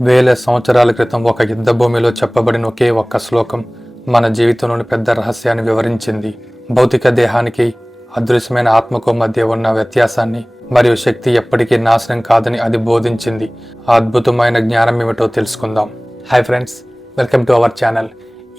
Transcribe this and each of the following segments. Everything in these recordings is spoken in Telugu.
వేల సంవత్సరాల క్రితం ఒక యుద్ధ భూమిలో చెప్పబడిన ఒకే ఒక్క శ్లోకం మన జీవితంలోని పెద్ద రహస్యాన్ని వివరించింది. భౌతిక దేహానికి అదృశ్యమైన ఆత్మకు మధ్య ఉన్న వ్యత్యాసాన్ని మరియు శక్తి ఎప్పటికీ నాశనం కాదని అది బోధించింది. ఆ అద్భుతమైన జ్ఞానం ఏమిటో తెలుసుకుందాం. Hi friends welcome to our channel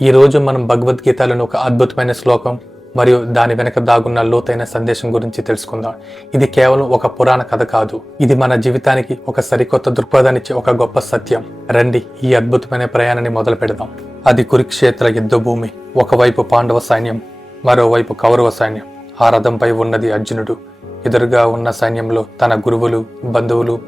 ఈ రోజు మనం భగవద్గీతలోని ఒక అద్భుతమైన శ్లోకం మరియు దాని వెనక దాగున్న లోతైన సందేశం గురించి తెలుసుకుందాం. ఇది కేవలం ఒక పురాణ కథ కాదు. ఇది మన జీవితానికి ఒక సరికొత్త దృక్పథాన్నిచ్చే ఒక గొప్ప సత్యం. రండి ఈ అద్భుతమైన ప్రయాణాన్ని మొదలు పెడదాం. అది కురుక్షేత్ర యుద్ధభూమి ఒకవైపు పాండవ సైన్యం మరోవైపు కౌరవ సైన్యం. ఆ రథంపై ఉన్నది అర్జునుడు. ఎదురుగా ఉన్న సైన్యంలో తన గురువులు బంధువులు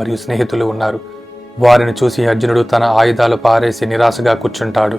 మరియు స్నేహితులు ఉన్నారు. వారిని చూసి అర్జునుడు తన ఆయుధాలు పారేసి నిరాశగా కూర్చుంటాడు.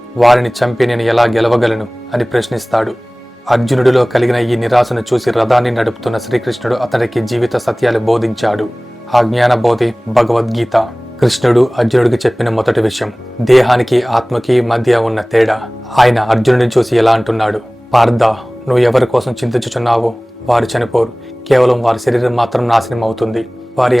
వారిని చంపి నేను ఎలా గెలవగలను అని ప్రశ్నిస్తాడు. అర్జునుడిలో కలిగిన ఈ నిరాశను చూసి రథాన్ని నడుపుతున్న శ్రీకృష్ణుడు అతనికి జీవిత సత్యాలు బోధించాడు. ఆ జ్ఞాన బోధి భగవద్గీత. కృష్ణుడు అర్జునుడికి చెప్పిన మొదటి విషయం దేహానికి ఆత్మకి మధ్య ఉన్న తేడా. ఆయన అర్జునుడిని చూసి ఎలా అంటున్నాడు పార్థ నువ్వు ఎవరి కోసం చింతించుచున్నావో వారు చనిపోరు. కేవలం వారి శరీరం మాత్రం నాశనం అవుతుంది వారి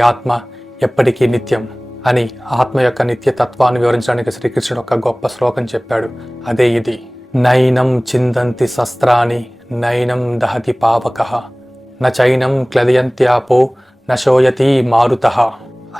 ఆత్మ ఎప్పటికీ నిత్యం అని ఆత్మ యొక్క నిత్య తత్వాన్ని వివరించడానికి శ్రీకృష్ణుడు ఒక గొప్ప శ్లోకం చెప్పాడు. అదే ఇది. నైనం చిందంతి శస్త్రాన్ని నైనం దహతి పావక నైనం క్లదయంత్యాపో నశోయతి మారుత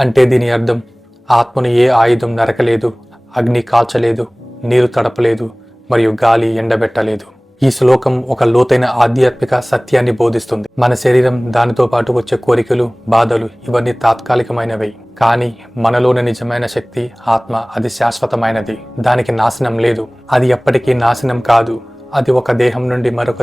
అంటే దీని అర్థం ఆత్మను ఏ ఆయుధం నరకలేదు అగ్ని కాల్చలేదు నీరు తడపలేదు మరియు గాలి ఎండబెట్టలేదు. ఈ శ్లోకం ఒక లోతైన ఆధ్యాత్మిక సత్యాన్ని బోధిస్తుంది. మన శరీరం దానితో పాటు వచ్చే కోరికలు బాధలు ఇవన్నీ తాత్కాలికమైనవి. కానీ మనలోని నిజమైన శక్తి ఆత్మ అది శాశ్వతమైనది. దానికి నాశనం లేదు. అది ఎప్పటికీ నాశనం కాదు. అది ఒక దేహం నుండి మరొక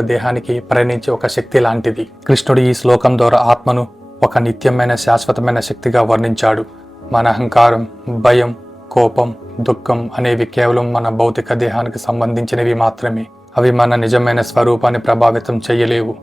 దేహానికి ప్రయాణించే ఒక శక్తి లాంటిది. కృష్ణుడు ఈ శ్లోకం ద్వారా ఆత్మను ఒక నిత్యమైన శాశ్వతమైన శక్తిగా వర్ణించాడు. మన అహంకారం భయం కోపం దుఃఖం అనేవి కేవలం మన భౌతిక దేహానికి సంబంధించినవి మాత్రమే. అవి మన నిజమైన స్వరూపాన్ని ప్రభావితం చేయలేవు.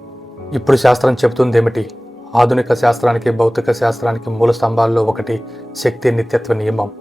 ఇప్పుడు శాస్త్రం చెబుతుంది ఏమిటి ఆధునిక శాస్త్రానికి భౌతిక శాస్త్రానికి మూల స్తంభాల్లో ఒకటి శక్తి నిత్యత్వ నియమం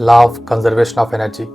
law of conservation of energy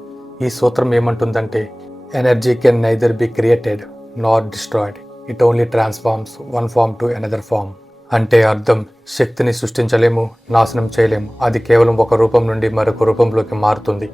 ఈ సూత్రం ఏమంటుందంటే energy can neither be created not destroyed it only transforms one form to another form అంటే అర్థం శక్తిని సృష్టించలేము నాశనం చేయలేము. అది కేవలం ఒక రూపం నుండి మరొక రూపంలోకి మారుతుంది.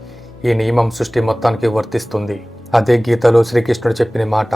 ఈ నియమం సృష్టి మొత్తానికి వర్తిస్తుంది. అదే గీతలో శ్రీకృష్ణుడు చెప్పిన మాట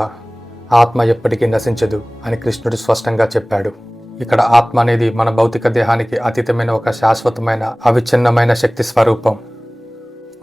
ఆత్మ ఎప్పటికీ నశించదు అని కృష్ణుడు స్పష్టంగా చెప్పాడు. ఇక్కడ ఆత్మ అనేది మన భౌతిక దేహానికి అతీతమైన ఒక శాశ్వతమైన అవిచ్ఛిన్నమైన శక్తి స్వరూపం.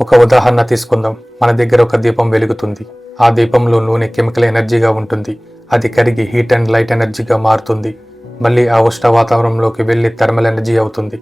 ఒక ఉదాహరణ తీసుకుందాం. మన దగ్గర ఒక దీపం వెలుగుతుంది. ఆ దీపంలో నూనె కెమికల్ ఎనర్జీగా ఉంటుంది. అది కరిగి హీట్ అండ్ లైట్ ఎనర్జీగా మారుతుంది. మళ్ళీ ఆ ఉష్ణ వాతావరణంలోకి వెళ్ళి థర్మల్ ఎనర్జీ అవుతుంది.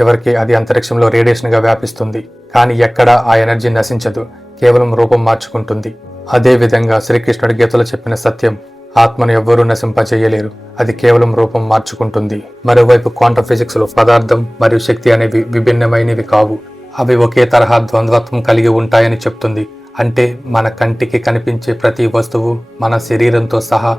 చివరికి అది అంతరిక్షంలో రేడియేషన్గా వ్యాపిస్తుంది. కానీ ఎక్కడ ఆ ఎనర్జీ నశించదు. కేవలం రూపం మార్చుకుంటుంది. అదే విధంగా శ్రీకృష్ణుడి గీతలో చెప్పిన సత్యం. ఆత్మను ఎవ్వరూ నశింపచేయలేరు అది కేవలం రూపం మార్చుకుంటుంది. మరోవైపు క్వాంటం ఫిజిక్స్లో పదార్థం మరియు శక్తి అనేవి విభిన్నమైనవి కావు. అవి ఒకే తరహా ద్వంద్వత్వం కలిగి ఉంటాయని చెప్తుంది. అంటే మన కంటికి కనిపించే ప్రతి వస్తువు మన శరీరంతో సహా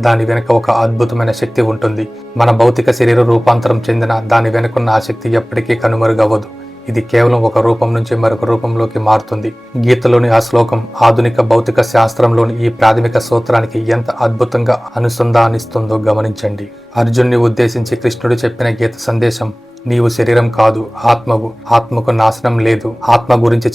దాని వెనుక ఒక అద్భుతమైన శక్తి ఉంటుంది. మన భౌతిక శరీర రూపాంతరం చెందిన దాని వెనుకున్న ఆ శక్తి ఎప్పటికీ కనుమరుగవ్వదు. ఇది కేవలం ఒక రూపం నుంచి మరొక రూపంలోకి మారుతుంది. గీతలోని ఆ శ్లోకం ఆధునిక భౌతిక శాస్త్రంలోని ఈ ప్రాథమిక సూత్రానికి ఎంత అద్భుతంగా అనుసంధానిస్తుందో గమనించండి. అర్జున్ని ఉద్దేశించి కృష్ణుడు చెప్పిన గీత సందేశం నీవు శరీరం కాదు ఆత్మవు. ఆత్మకు నాశనం లేదు. ఆత్మ గురించి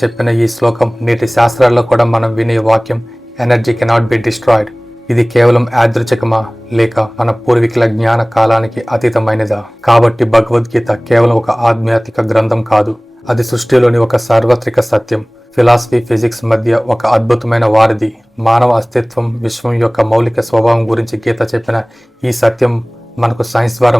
చెప్పిన ఈ శ్లోకం నేటి శాస్త్రాల్లో కూడా మనం వినే వాక్యం ఎనర్జీ కెనాట్ బి డిస్ట్రాయిడ్. ఇది కేవలం యాదృచ్ఛికమా లేక మన పూర్వీకుల జ్ఞాన కాలానికి అతీతమైనదా? కాబట్టి భగవద్గీత కేవలం ఒక ఆధ్యాత్మిక గ్రంథం కాదు. అది సృష్టిలోని ఒక సార్వత్రిక సత్యం. ఫిలాసఫీ ఫిజిక్స్ మధ్య ఒక అద్భుతమైన వారిది మానవ అస్తిత్వం విశ్వం యొక్క మౌలిక స్వభావం గురించి గీత చెప్పిన ఈ సత్యం మనకు సైన్స్ ద్వారా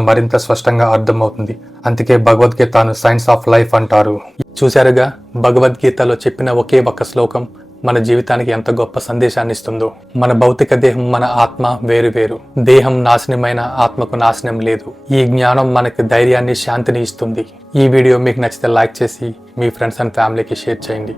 మరింత స్పష్టంగా అర్థమవుతుంది. అందుకే భగవద్గీతను సైన్స్ ఆఫ్ లైఫ్ అంటారు. చూశారుగా? భగవద్గీతలో చెప్పిన ఒకే ఒక శ్లోకం మన జీవితానికి ఎంత గొప్ప సందేశాన్ని ఇస్తుందో. మన భౌతిక దేహం మన ఆత్మ వేరు వేరు. దేహం నాశనమైన ఆత్మకు నాశనం లేదు. ఈ జ్ఞానం మనకి ధైర్యాన్ని శాంతిని ఇస్తుంది. ఈ వీడియో మీకు నచ్చితే లైక్ చేసి మీ ఫ్రెండ్స్ అండ్ ఫ్యామిలీకి షేర్ చేయండి.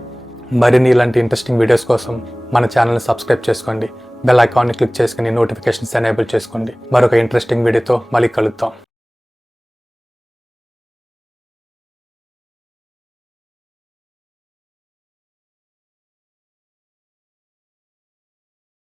మరిన్ని ఇలాంటి ఇంట్రెస్టింగ్ వీడియోస్ కోసం మన ఛానల్ని సబ్స్క్రైబ్ చేసుకోండి. బెల్ ఐకాన్ని క్లిక్ చేసుకుని నోటిఫికేషన్స్ ఎనేబుల్ చేసుకోండి. మరొక ఇంట్రెస్టింగ్ వీడియోతో మళ్ళీ కలుద్దాం.